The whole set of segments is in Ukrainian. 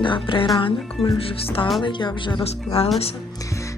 Добрий ранок, ми вже встали, я вже розплелася.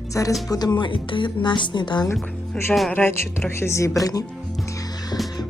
Зараз будемо йти на сніданок. Вже речі трохи зібрані.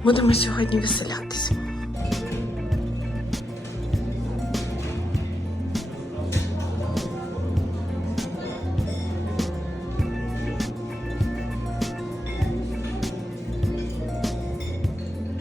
Будемо сьогодні веселятися.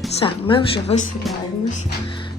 Все, ми вже виселяємось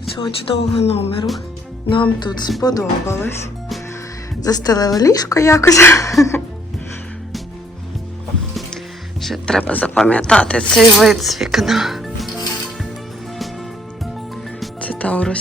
цього чудового номеру. Нам тут сподобалось. Застелили ліжко якось. Ще треба запам'ятати цей вид з вікна. Це Таурус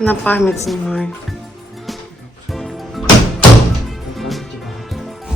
на пам'ять знімаю.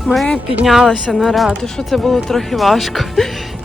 Ми піднялися на ратушу, це було трохи важко.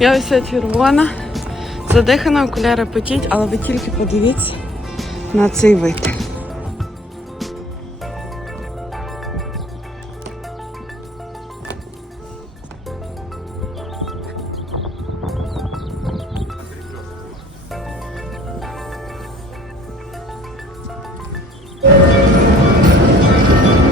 Я вся червона, задихана, окуляри потіть, але ви тільки подивіться на цей вид.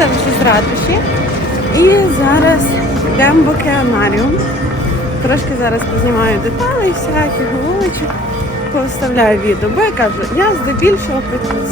Вже з ратуші. І зараз йдемо в океанаріум. Трошки зараз познімаю деталі, всякі вуличок, повставляю відео. Бо я кажу, я здебільшого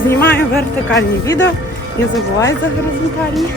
знімаю вертикальні відео, я забуваю за горизонтальні.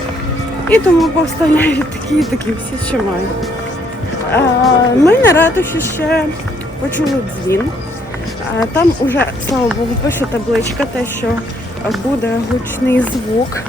І тому повставляю такі і такі всі, що маю. Ми на ратуші ще почули дзвін. Там уже, слава Богу, пише табличка, те, що буде гучний звук.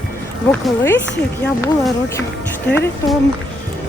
Бо колись, як я була років 4 тому,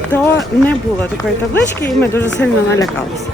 то не було такої таблички і ми дуже сильно налякалися.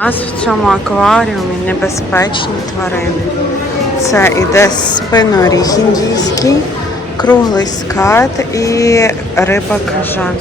У нас в цьому акваріумі небезпечні тварини. Це іде спиноріг індійський, круглий скат і риба кажан.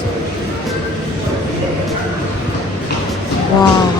Вау!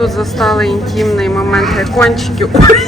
Тут застали інтимний момент для кончиків. Ой.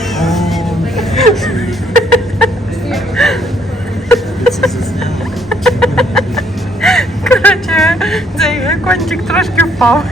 Коротше, цей гекончик трошки впав.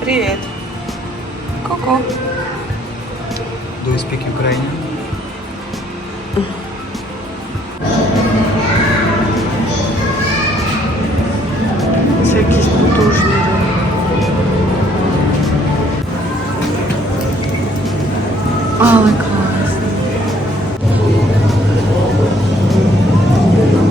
Привіт. Ку-ку. Do you speak Ukrainian?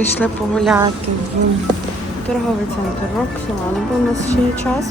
Прийшли погуляти в торговий центр Роксолана, бо у нас ще є час,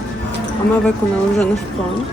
а ми виконали вже наш план.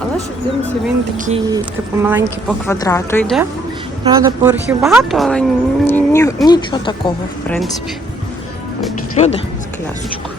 Але ж дивимося, він такий, типу, маленький по квадрату йде. Правда, поверхів багато, але ні, ні, нічого такого, в принципі. Ой, тут люди з колясочкою.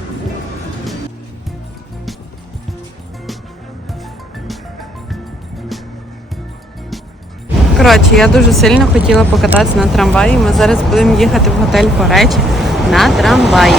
Коротше, я дуже сильно хотіла покататися на трамваї. Ми зараз будемо їхати в готель Поречі на трамваї.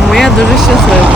Тому я дуже щаслива.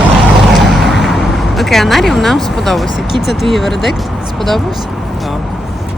Океанаріум нам сподобався. Це твій вердикт? Сподобався? Так.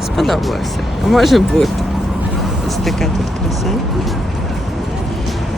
Сподобався. Може бути. Ось така тут краса.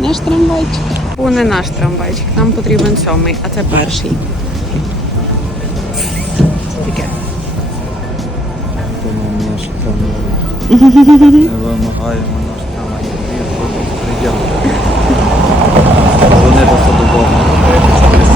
Наш трамвайчик. О, не наш трамвайчик. Нам потрібен сьомий, а це перший. Таке. Що там не вимагаємо наш там приділ. Вони додому.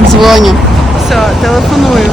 Дзвоню. Все, телефоную.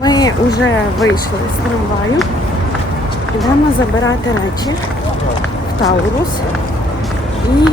Ми вже вийшли з трамваю. Йдемо забирати речі Таурус. І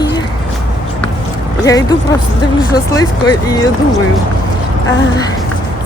я йду просто дивлюся слизько і думаю.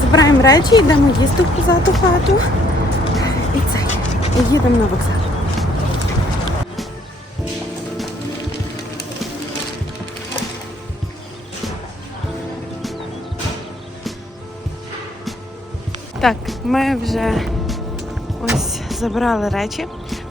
Забираємо речі, йдемо їсти в позаду хату. І це. І їдемо на вокзал. Так, ми вже ось забрали речі.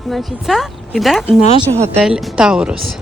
Значить, це іде наш готель Таурус.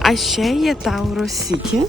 А ще є Таурус Сіті.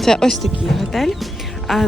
Це ось такий готель.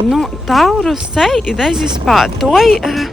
Ну, Таурус цей іде зі спа. Той е,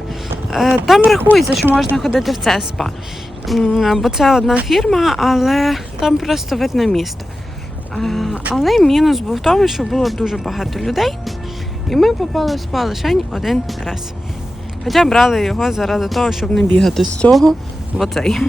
е, там рахується, що можна ходити в це спа. Бо це одна фірма, але там просто вид на місто. Але мінус був в тому, що було дуже багато людей, і ми попали в спа лише один раз. Хоча брали його заради того, щоб не бігати з цього в оцей.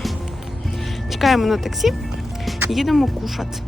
Чекаємо на таксі, їдемо кушати.